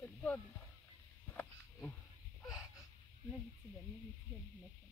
Тут кобик. Не для тебя, не для тебя, не для тебя.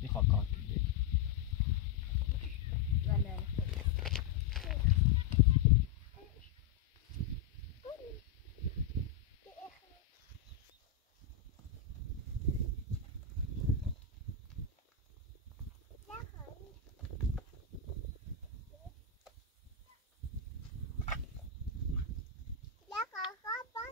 Nihakaki.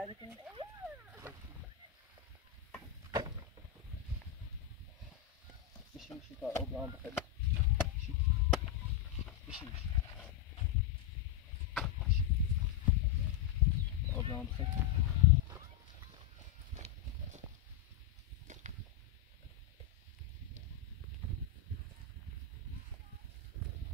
بگرده کنی میشه میشه تا ابراهام بخیر میشه میشه میشه ابراهام بخیر او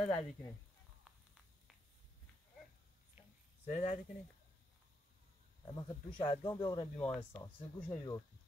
سه دردی کنی سه دردی کنی اما خد دوش ادگان بیاورم بیمارستان سه گوش نبیورتی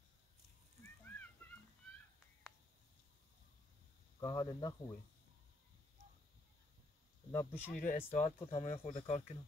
که حال نه خوبه. نه بشی رو استراحت کن تا من خورده کار کنم.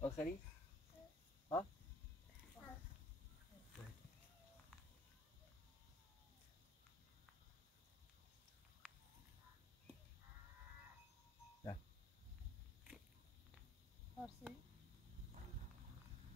آخری؟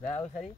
لا أول خليل؟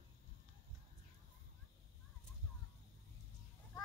ما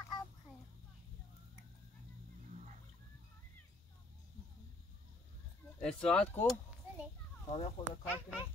طب ياخد الكارت كده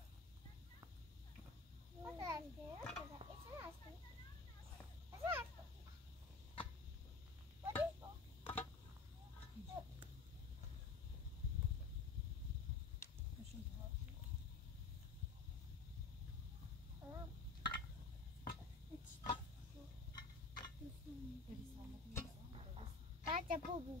Baca buku.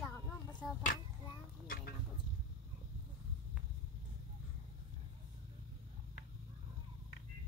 Đó nó bắt nào Hãy subscribe cho kênh Ghiền Mì Gõ Để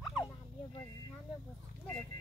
không bỏ lỡ những video hấp dẫn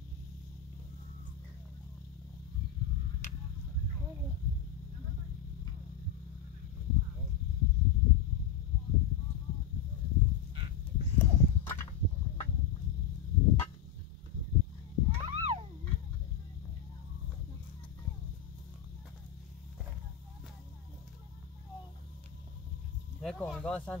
نکن نگاه اصلا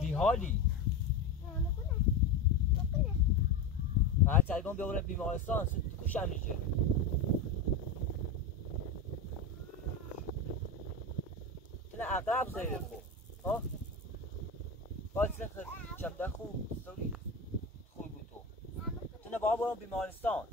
بیحالی بعد سرگان بیاورم بیمارستان سه گوشم میشه کنه اقرب زیره خب ها باید سه خیلی چمده خوب خوب بود تو کنه با برم بیمارستان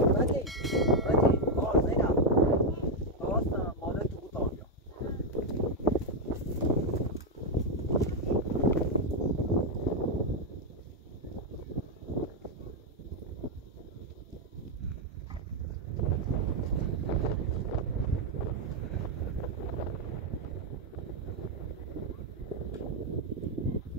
Mati, mati.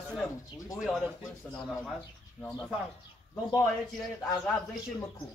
خسته نبود. خوبی آره خوبی سلام علیکم سلام من با یه چیزی عقب زیش مکو.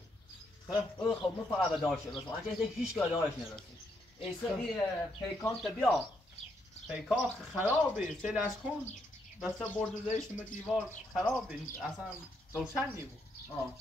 او خب من فقط به داشته رسیم. انچه اینکه هیچ که دارش نرسیم. ایسا این پیکان تا بیا. پیکان خرابه. سیل از کن دسته برد زیش دیوار خرابه. اصلا روشن نیبود آه.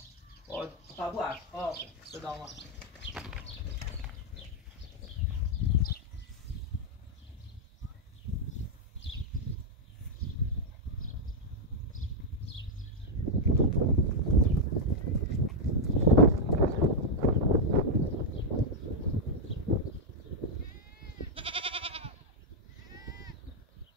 باید قبول آه. صدا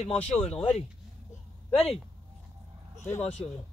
بری ماشین بردم بری بری بری ماشین بردم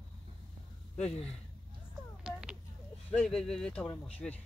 بری بری بری بری بری تا برای ماشین بری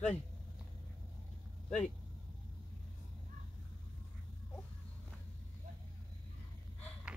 بری بری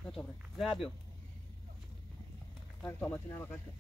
نه تا برای نه بیو tak tomaty na wakacje.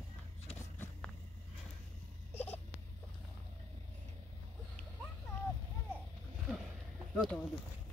No to ładnie.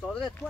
تو دیگه تو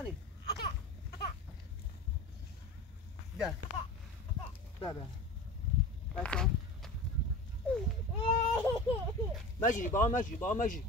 با ماشي با ماشي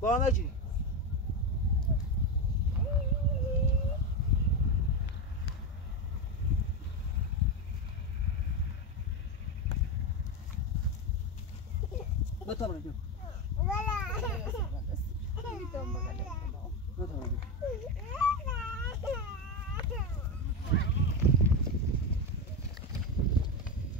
با ماشي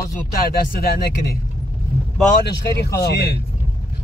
ما زودتر دست در نکنی. با حالش خیلی خرابه.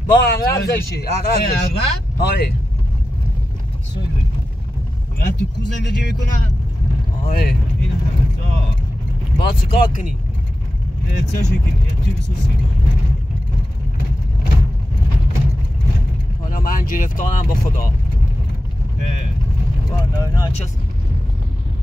با اغرب زشی اغرب زشی. آره. فقط تو کو زندگی می‌کنن آره. این همه با چکار کنی؟ چه شکلی؟ تو بسوسی حالا من گرفتارم با خدا. نه نه نه چست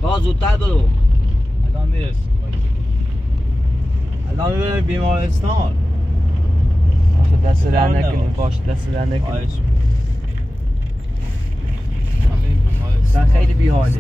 با زودتر برو. الان می‌رسی الان به بیمارستان. باشه دست در نکنیم باشه دست در نکنیم من خیلی بیحاله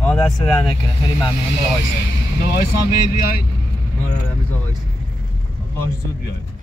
آه دست در نکنه. خیلی ممنون. دعایستان دعایستان برید بیایید Margem dos Adriáticos.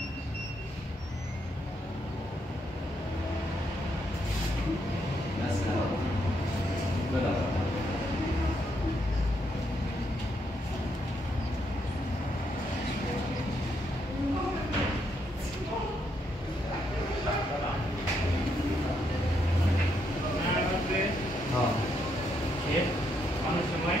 সময়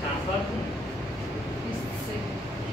transfer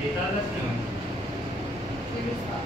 Yeterli mi? Yunuslar.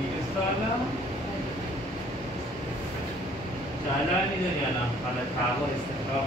Yunuslarla Çaylar nedir the Hala kahve istikrar.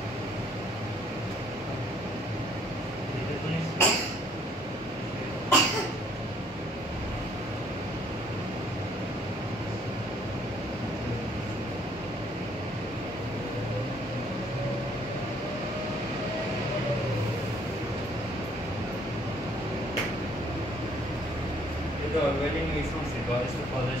wedding issues it was for the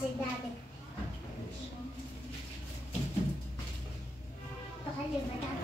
سجادك تخلي البتاعة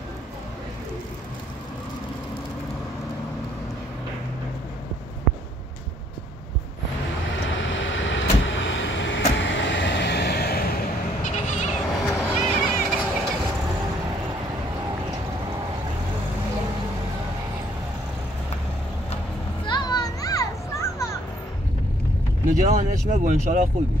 نجانش مگو انشالله خوب بود.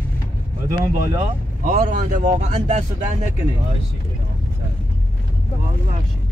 بدون بالا؟ آه راننده واقعا دست در نکنه آشی واقعا ببخشید.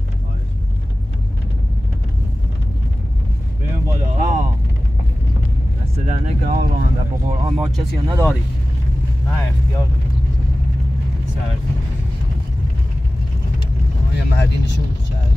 بریم بالا. آه. دست در نکنه آه راننده با قرآن ما کسی رو نداری نه اختیار سر. یه مردی نشون شهر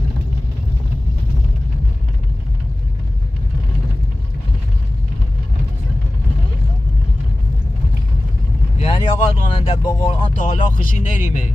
یعنی آقا راننده با قرآن تا حالا خشی نریمه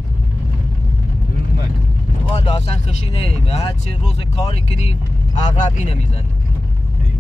والا اصلا خشی نریمه هر چی روز کاری کنیم اغرب اینه می‌زنه ای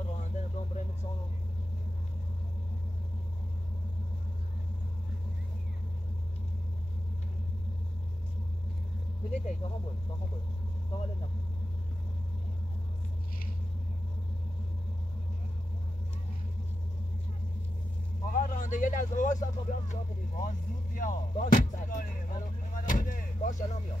باش الان میام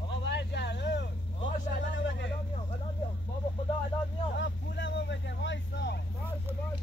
آقا برگرد باش الان میام الان میام بابا خدا الان میام پولمو بده وایسا. باشه باشه.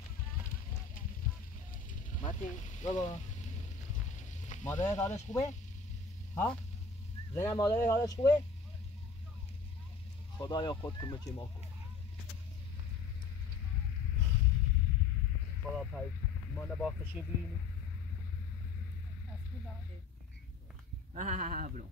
متی بابا مادرت حالش خوبه؟ ها؟ زینم مادرت حالش خوبه؟ خدایا خود کنه چه ما کن خدا پای ما نباخشی بینی نه نه نه برو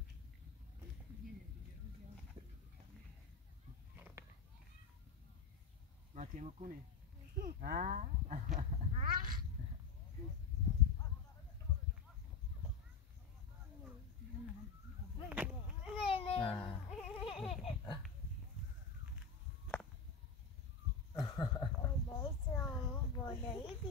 متی می‌کنی؟ ها؟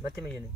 متی میگنی؟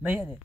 میگنی؟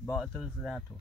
با تو زدن تو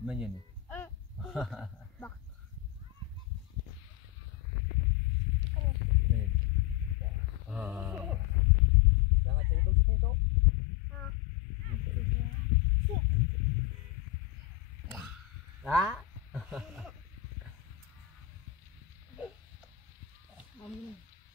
میگنی؟ آه. Ah.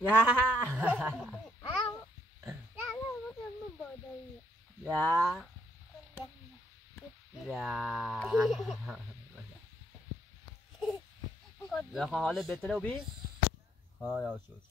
Ya. Ya. Ya. Ya حال بهتره و بی؟ یا شد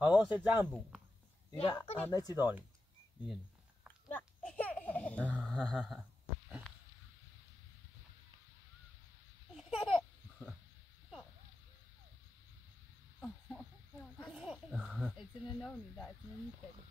حواست جمع بود دیگه همه چی داریم دیگه اتنه نونی دا اتنه میتری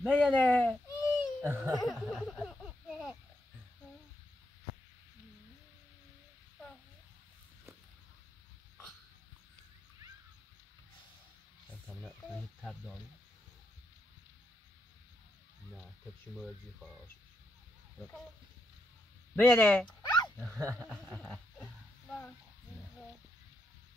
نه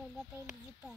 Pega Olha ele de pé.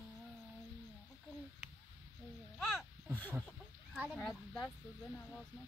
Hadi Hadi Olha sözlerini ağzına Olha.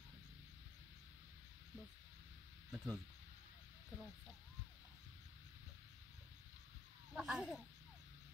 Dur. Ne Olha Trozuk.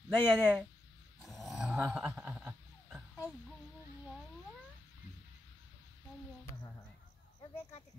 Ne Olha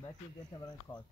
Mas tem que ter uma Olha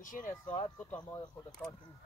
بشین استراحت کن تا ما خود کار کنیم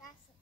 ها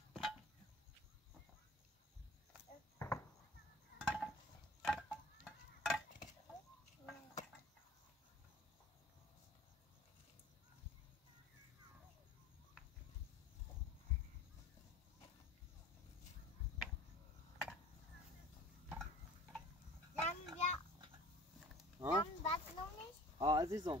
ها عزیزم.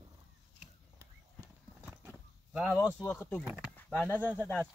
و حواس وقت تو بود و نزن دست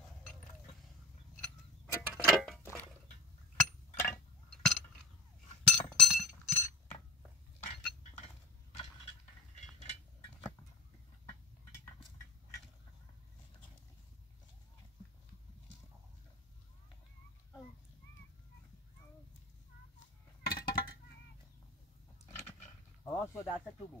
او سو دات ا چبو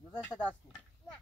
مزه شد است ني نه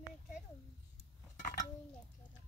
مي تيرو ني مي تيرو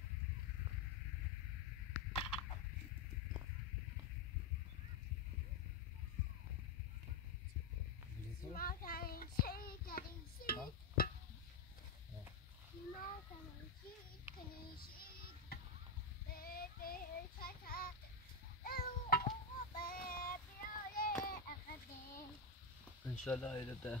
انشالله ایرده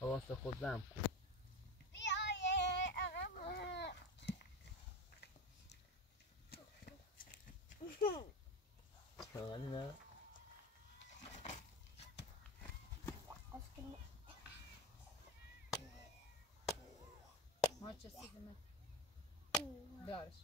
حواس خود جمع کن ولی نه Maç yasıydı mı? Ders.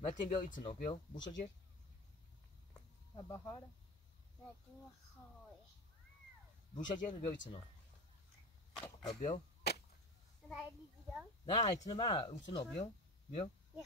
Metin bir ayıtsın okuyor. Bu şecer. Bahara. Buša gdje je bjelica Je li bijel? Da, je ti nema, u crno, bijel? Bijel? Ja.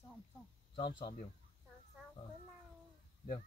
Sam, sam. Sam, sam, bijel. Sam, sam, kuna. Bijel.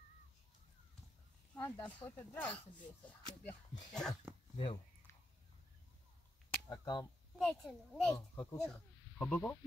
Onda, pojte bravo sam bio sad. Bijel. Bijel. A kam? Nećeno, nećeno. Kako se? Kako go?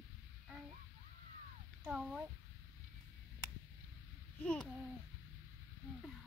Tomo. Hmm.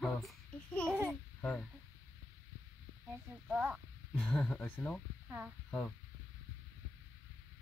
हाँ no? ऐसे को ऐसे नो हाँ हाँ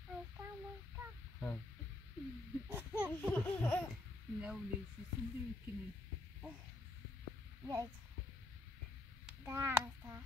No, ऐसा हाँ não Ulisses subi o pequenininho gente no. dança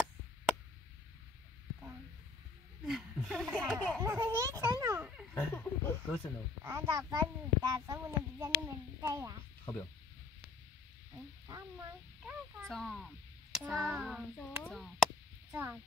no. dança não ah dá para dançar mas não precisa nem me dar já Tom. Tom. Tom.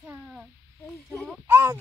Tom. Tom.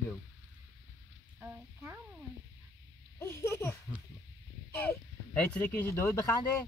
Yo. Hey, terug is je dood begaande?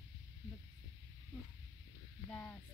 Das,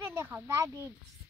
Ben de haber değiliz.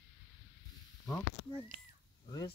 ها؟ رز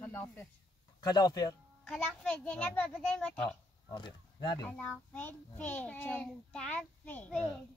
فلافل فلافل فلافل زينب بدل ما اه ابيض ذهبي فلافل فيل شموتان فيل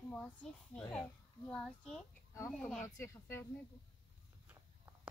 كماسي فيل ياسي اه كماسي خفيف نبو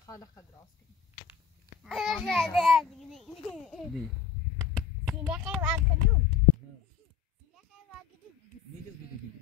خدا راسك دي سيناخي واقدوم سيناخي واقدوم نيجز بدو بدو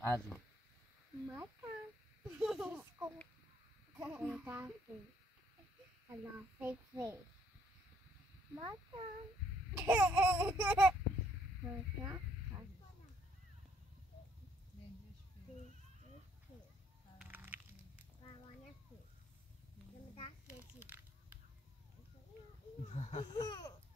عادي ما كان سكو كان تعطي الله فيك فيك ما كان ما كان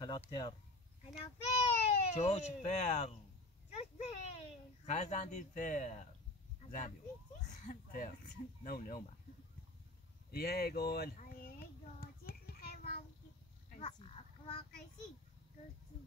فلاتر فلافل جوج بير جوج بير خزندي بير زابيو بير نوم نوم ايه يقول ايه يقول شيخ الخيمة واقيسي قلتي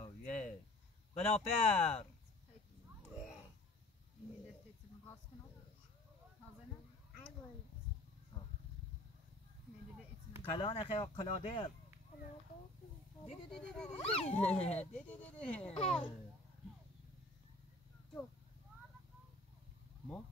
Oh yeah. Put up there. Mir lässt jetzt noch Gas genommen. نازنه؟ کلان خیلی قلادر دیدی دیدی دیدی دیدی دیدی دیدی ما؟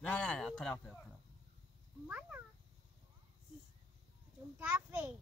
لا لا لا قلافه قلافه مانا جمتافه